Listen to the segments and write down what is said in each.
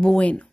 Bueno,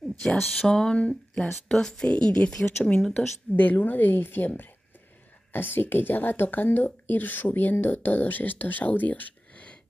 ya son las 12 y 18 minutos del 1 de diciembre. Así que ya va tocando ir subiendo todos estos audios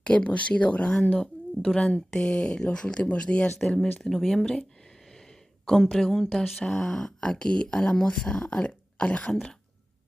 que hemos ido grabando durante los últimos días del mes de noviembre con preguntas a, aquí a la moza Alejandra.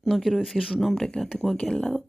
No quiero decir su nombre, que la tengo aquí al lado.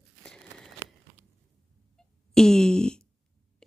Y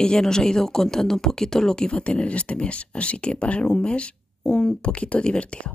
ella nos ha ido contando un poquito lo que iba a tener este mes. Así que va a ser un mes un poquito divertido.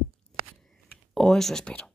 O eso espero.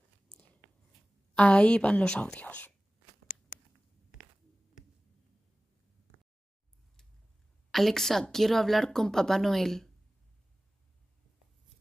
Ahí van los audios. Alexa, quiero hablar con Papá Noel.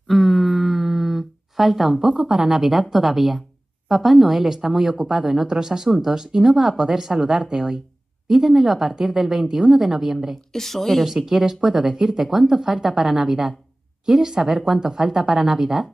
Mmm, falta un poco para Navidad todavía. Papá Noel está muy ocupado en otros asuntos y no va a poder saludarte hoy. Pídemelo a partir del 21 de noviembre. Pero si quieres puedo decirte cuánto falta para Navidad. ¿Quieres saber cuánto falta para Navidad?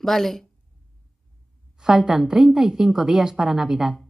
Vale. Faltan 35 días para Navidad.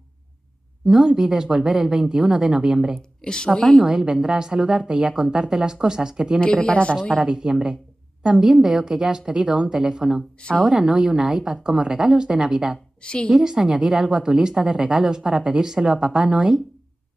No olvides volver el 21 de noviembre. Papá Noel vendrá a saludarte y a contarte las cosas que tiene preparadas para diciembre. También veo que ya has pedido un teléfono. Ahora no y una iPad como regalos de Navidad. Sí. ¿Quieres añadir algo a tu lista de regalos para pedírselo a Papá Noel?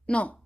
No.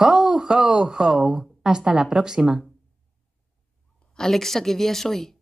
Ho, ho, ho. Hasta la próxima. Alexa, ¿qué día es hoy?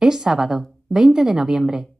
Es sábado, 20 de noviembre.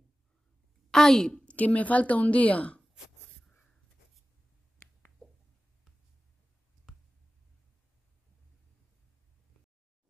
¡Ay! Que me falta un día.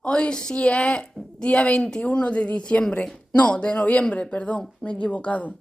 Hoy sí es día 21 de diciembre. No, de noviembre, perdón, me he equivocado.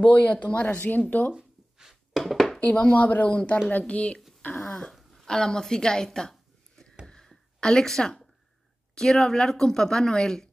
Voy a tomar asiento y vamos a preguntarle aquí a, la mocica esta. Alexa, quiero hablar con Papá Noel.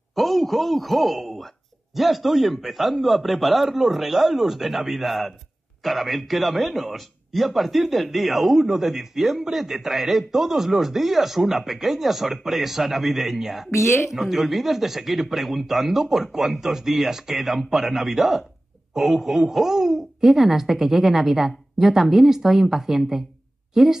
¡Ho, ho, ho! Ya estoy empezando a preparar los regalos de Navidad. Cada vez queda menos. Y a partir del día 1 de diciembre te traeré todos los días una pequeña sorpresa navideña. Bien. No te olvides de seguir preguntando por cuántos días quedan para Navidad. ¡Ho, ho, ho! Qué ganas de que llegue Navidad. Yo también estoy impaciente. ¿Quieres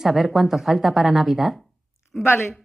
saber cuánto falta para Navidad? Vale.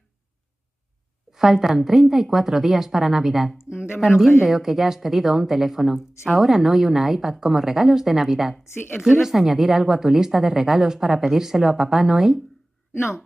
Faltan 34 días para Navidad. Démelo También veo que ya has pedido un teléfono. Sí. Ahora no y una iPad como regalos de Navidad. Sí, el ¿Quieres teléfono. añadir algo a tu lista de regalos para pedírselo a Papá Noel? No.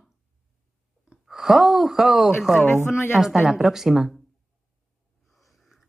¡Ho, ho, El ho! teléfono ya lo Hasta la próxima.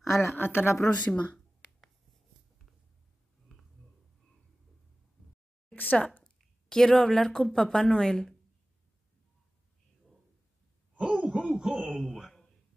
Hala, hasta la próxima. Alexa, quiero hablar con Papá Noel. ¡Ho, ho, ho!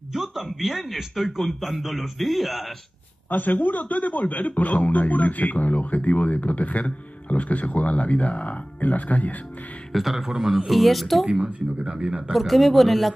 Yo también estoy contando los días. Asegúrate de volver Pues aún pronto hay por aquí. con el objetivo de proteger a los que se juegan la vida en las calles. Esta reforma no solo ¿Y esto? legitima, sino que también ataca ¿Por qué me los ponen la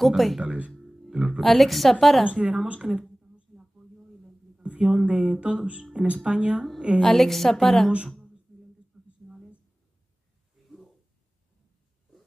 propios Alexa, para. Consideramos que necesitamos el apoyo y la implicación de todos. En España. eh, Alexa, para. tenemos unos excelentes profesionales.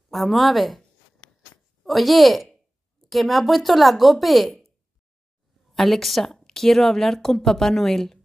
Vamos a ver. Oye, que me ha puesto la cope. Alexa, quiero hablar con Papá Noel.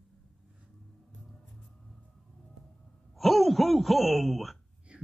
¡Ho, ho, ho!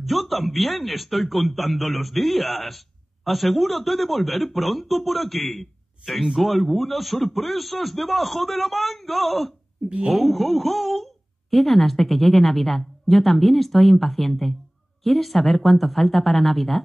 Yo también estoy contando los días. Asegúrate de volver pronto por aquí. Tengo algunas sorpresas debajo de la manga. Bien. ¡Ho, ho, ho! Qué ganas de que llegue Navidad. Yo también estoy impaciente. ¿Quieres saber cuánto falta para Navidad?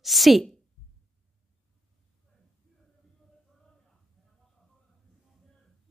Sí.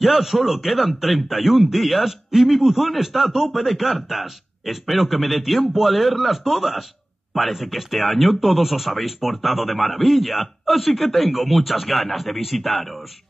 Ya solo quedan 31 días y mi buzón está a tope de cartas. Espero que me dé tiempo a leerlas todas. Parece que este año todos os habéis portado de maravilla, así que tengo muchas ganas de visitaros.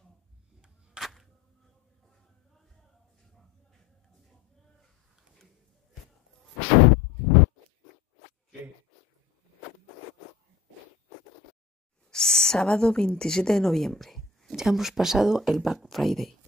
Sábado 27 de noviembre. Ya hemos pasado el Black Friday.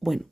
Bueno,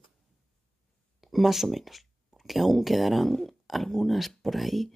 más o menos. Que aún quedarán algunas por ahí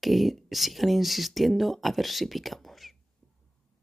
que sigan insistiendo a ver si picamos.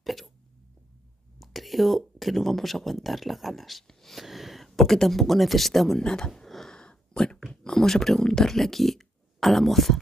Pero creo que no vamos a aguantar las ganas. Porque tampoco necesitamos nada. Bueno, vamos a preguntarle aquí a la moza.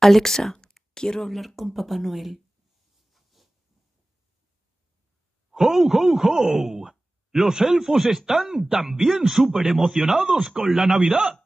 Alexa, quiero hablar con Papá Noel. ¡Ho, ho, ho! Los elfos están también súper emocionados con la Navidad.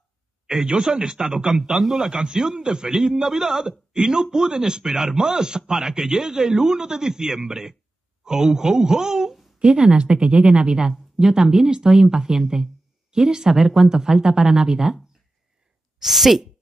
Ellos han estado cantando la canción de Feliz Navidad y no pueden esperar más para que llegue el 1 de diciembre. ¡Ho, ho, ho! Qué ganas de que llegue Navidad. Yo también estoy impaciente. ¿Quieres saber cuánto falta para Navidad? Sí.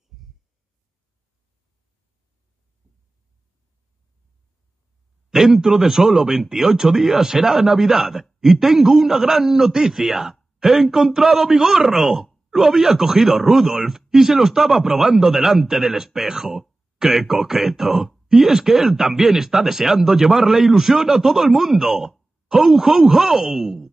Dentro de solo 28 días será Navidad y tengo una gran noticia. ¡He encontrado mi gorro! Lo había cogido Rudolf y se lo estaba probando delante del espejo. ¡Qué coqueto! Y es que él también está deseando llevarle ilusión a todo el mundo. ¡Ho, ho, ho!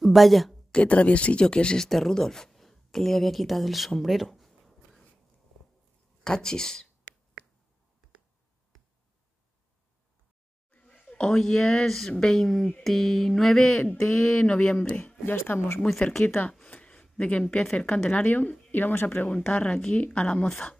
Vaya, qué traviesillo que es este Rudolf, que le había quitado el sombrero. Cachis. Hoy es 29 de noviembre. Ya estamos muy cerquita de que empiece el candelario y vamos a preguntar aquí a la moza.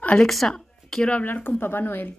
Alexa, quiero hablar con Papá Noel.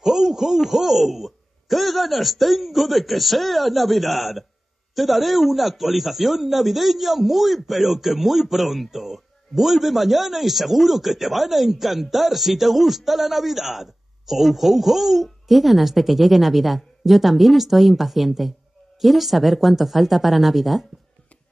¡Ho, ho, ho! ¡Qué ganas tengo de que sea Navidad! Te daré una actualización navideña muy pero que muy pronto. Vuelve mañana y seguro que te van a encantar si te gusta la Navidad. ¡Ho, ho, ho! Qué ganas de que llegue Navidad. Yo también estoy impaciente. ¿Quieres saber cuánto falta para Navidad?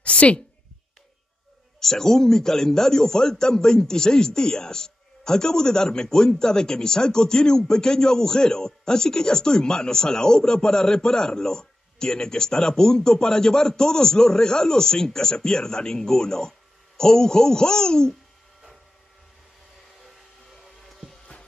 Sí. Según mi calendario faltan 26 días. Acabo de darme cuenta de que mi saco tiene un pequeño agujero, así que ya estoy manos a la obra para repararlo. Tiene que estar a punto para llevar todos los regalos sin que se pierda ninguno. ¡Ho, ho, ho!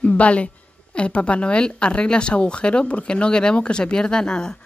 Vale. El Papá Noel arregla ese agujero porque no queremos que se pierda nada.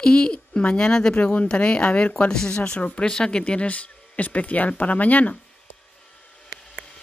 Y mañana te preguntaré a ver cuál es esa sorpresa que tienes especial para mañana.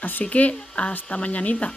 Así que hasta mañanita.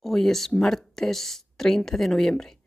Hoy es martes 30 de noviembre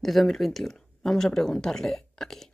de 2021. Vamos a preguntarle aquí.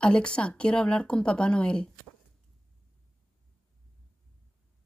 Alexa, quiero hablar con Papá Noel.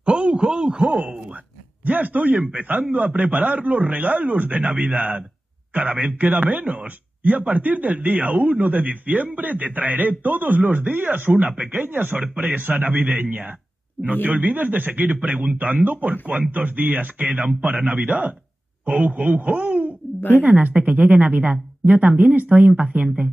¡Ho, ho, ho! Ya estoy empezando a preparar los regalos de Navidad. Cada vez queda menos. Y a partir del día 1 de diciembre te traeré todos los días una pequeña sorpresa navideña. No te olvides de seguir preguntando por cuántos días quedan para Navidad. ¡Ho, ho, ho! Qué ganas de que llegue Navidad. Yo también estoy impaciente.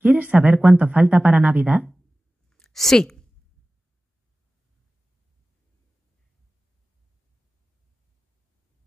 ¿Quieres saber cuánto falta para Navidad? Sí.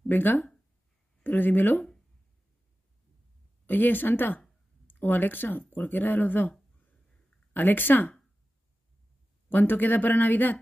Venga, pero dímelo. Oye, Santa, o Alexa, cualquiera de los dos. Alexa, ¿cuánto queda para Navidad?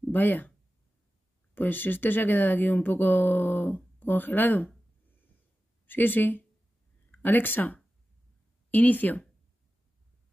Vaya, pues este se ha quedado aquí un poco congelado. Sí, sí. Alexa, inicio.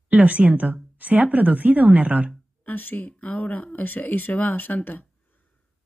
Lo siento, se ha producido un error. Ah, sí, ahora. Y se va Santa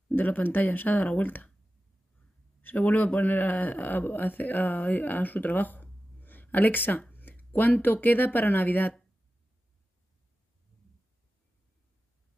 de la pantalla, se ha dado la vuelta. Se vuelve a poner a, a, su trabajo. Alexa, ¿cuánto queda para Navidad?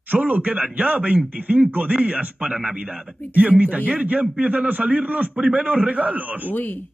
Solo quedan ya 25 días para Navidad. Y en mi taller ya empiezan a salir los primeros regalos. Uy.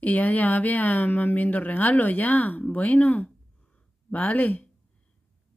Y ya, ya habían viendo regalos ya. Bueno. Vale.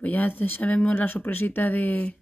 Pues ya sabemos la sorpresita de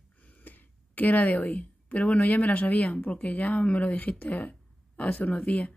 que era de hoy. Pero bueno, ya me la sabían, porque ya me lo dijiste hace unos días,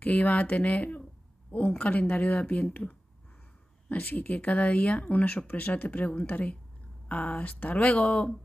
que iba a tener un calendario de apiento. Así que cada día una sorpresa te preguntaré. Hasta luego.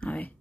A ver.